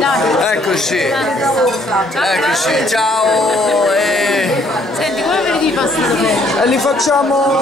dai. Eccoci, ecco, Ciao, eccoci, ciao! E... Senti, come vedi i posti? e li facciamo...